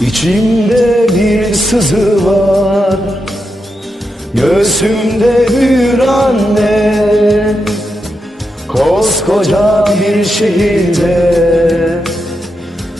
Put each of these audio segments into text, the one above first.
İçimde bir sızı var. Göğsümde büyür anne. Koskoca bir şehirde.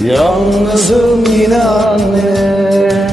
Yalnızım yine anne.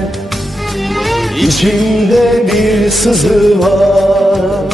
İçimde bir sızı var.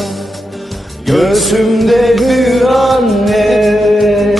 Göğsümde büyür anne.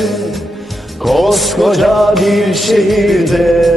Koskoca bir şehirde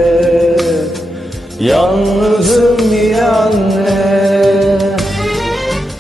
Yalnızım yine anne.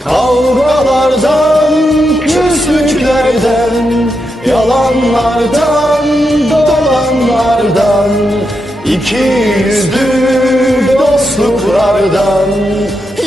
Kavgalardan, küslüklerden Yalanlardan, dolanlardan iki yüzlü dostluklardan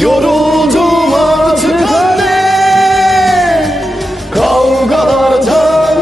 Yoruldum artık anne. Kavgalardan,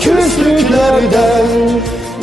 küslüklerden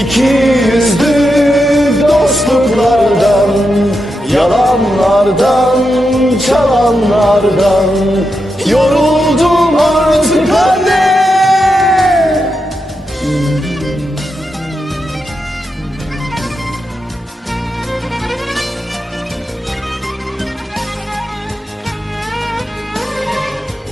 iki yüzlü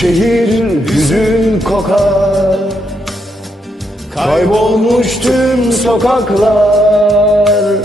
şehir hüzün kokar. Kaybolmuş tüm sokaklar.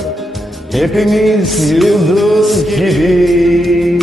Hepimiz yıldız gibi.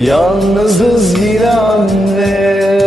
Yalnızız yine anne.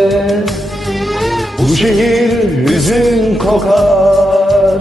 Bu şehir hüzün kokar.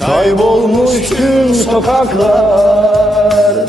Kaybolmuş tüm sokaklar.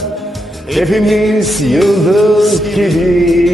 Hepimiz yıldız gibi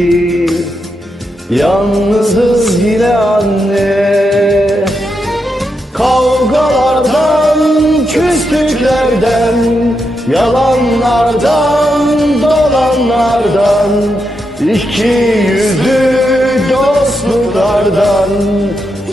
Yalnızız yine anne. Kavgalardan, küslüklerden Yalanlardan, dolanlardan iki yüzlü dostluklardan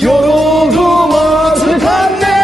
Yoruldum artık anne.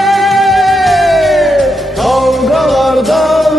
Kavgalardan,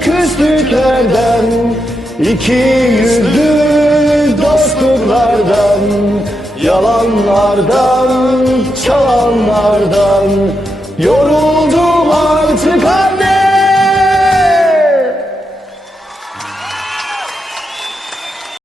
küslüklerden iki yüzlü dostluklardan Yalanlardan, çalanlardan Yorum